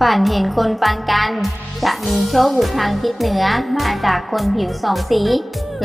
ฝันเห็นคนฟันกัน จะมีโชคอยู่ทางทิศเหนือมาจากคนผิวสองสี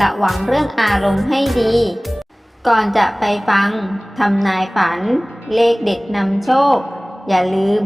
ระวังเรื่องอารมณ์ให้ดี ก่อนจะไปฟังทำนายฝัน เลขเด็ดนำโชค อย่าลืม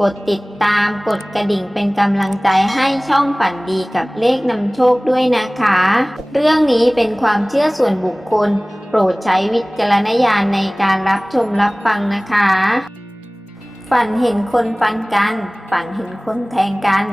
กดติดตามกดกระดิ่งเป็นกำลังใจให้ช่องฝันดีกับเลขนำโชคด้วยนะคะ เรื่องนี้เป็นความเชื่อส่วนบุคคล โปรดใช้วิจารณญาณในการรับชมรับฟังนะคะ ฝันเห็นคนฟันกัน ฝันเห็นคนแทงกัน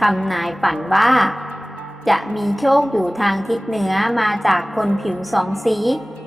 ทำนายฝันว่า จะมีโชคอยู่ทางทิศเหนือมาจากคนผิวสองสี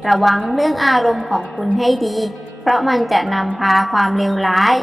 ระวังเรื่องอารมณ์ของคุณให้ดี เพราะมันจะนำพาความเลวร้าย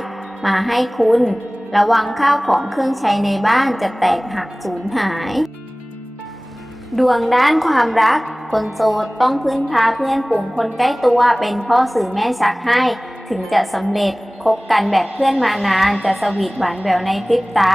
มาให้คุณ ระวังข้าวของเครื่องใช้ในบ้านจะแตกหักสูญหาย ดวงด้านความรัก คนโสดต้องพึ่งพาเพื่อนฝูงคนใกล้ตัวเป็นพ่อสื่อแม่ชักให้ ถึงจะสำเร็จ คบกันแบบเพื่อนมานานจะสวีทหวานแหววในพริบตา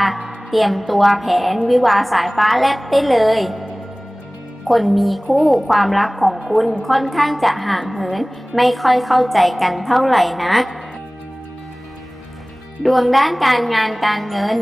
เตรียมตัวแผนวิวาสายฟ้าแลบได้เลย คนมีคู่ความรักของคุณค่อนข้างจะห่างเหิน ไม่ค่อยเข้าใจกันเท่าไหร่นะดวงด้านการงานการเงิน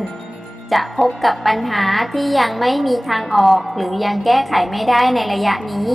จะพบกับปัญหาที่ยังไม่มีทางออก หรือยังแก้ไขไม่ได้ในระยะนี้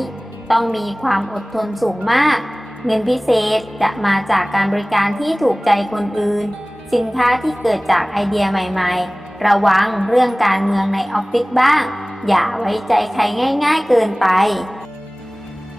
ต้องมีความอดทนสูงมาก เงินพิเศษจะมาจากการบริการที่ถูกใจคนอื่น สินค้าที่เกิดจากไอเดียใหม่ๆ ระวังเรื่องการเมืองในออฟฟิศบ้าง อย่าไว้ใจใครง่าย ๆ เกินไป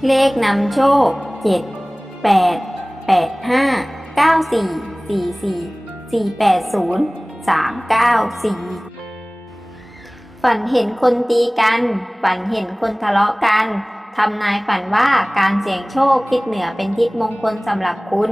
เลขนำโชค 7 8 8 5 9 4 4 4 4 8 0 3 9 4 ฝันเห็นคนตีกัน ฝันเห็นคนทะเลาะกัน ทำนายฝันว่าการเสี่ยงโชคทิศเหนือเป็นทิศมงคลสำหรับคุณ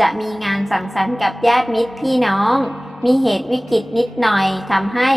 จะมีงานสังสรรค์กับญาติมิตรพี่น้อง มีเหตุวิกฤตนิดหน่อยทำให้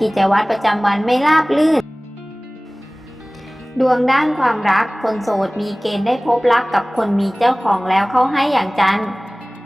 กิจวัตรประจำวันไม่ราบรื่น ดวงด้านความรักคนโสดมีเกณฑ์ได้พบรักกับคนมีเจ้าของแล้วเข้าให้อย่างจัน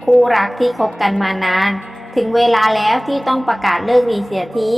คู่รักที่คบกันมานาน ถึงเวลาแล้วที่ต้องประกาศเลิกดีเสียที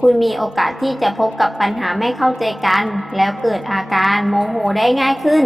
คุณมีโอกาสที่จะพบกับปัญหาไม่เข้าใจกัน แล้วเกิดอาการโมโหได้ง่ายขึ้น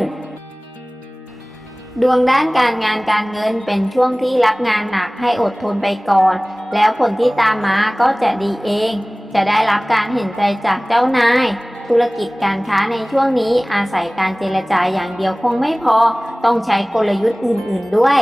ดวงด้านการงานการเงินเป็นช่วงที่รับงานหนักให้อดทนไปก่อน แล้วผลที่ตามมาก็จะดีเอง จะได้รับการเห็นใจจากเจ้านาย ธุรกิจการค้าในช่วงนี้อาศัยการเจรจาอย่างเดียวคงไม่พอ ต้องใช้กลยุทธ์อื่น ๆ ด้วย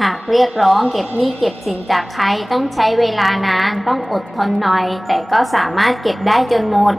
หากเรียกร้องเก็บหนี้เก็บสินจากใครต้องใช้เวลานานต้องอดทนหน่อย แต่ก็สามารถเก็บได้จนหมด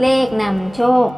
เลขนำโชค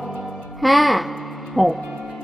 5 6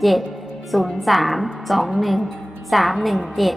7 0 3 2 1 3 1 7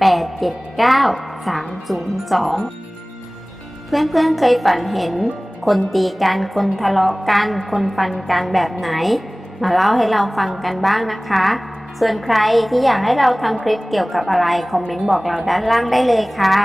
8 7 9 3 0 2 เพื่อนๆเคยฝันเห็น คนตีกัน คนทะเลาะกัน คนฟันกันแบบไหน มาเล่าให้เราฟังกันบ้างนะคะ ส่วนใครที่อยากให้เราทำคลิปเกี่ยวกับอะไร คอมเมนต์บอกเราด้านล่างได้เลยค่ะ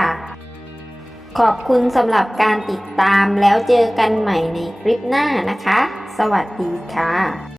ขอบคุณสำหรับการติดตามแล้วเจอกันใหม่ในคลิปหน้านะคะ สวัสดีค่ะ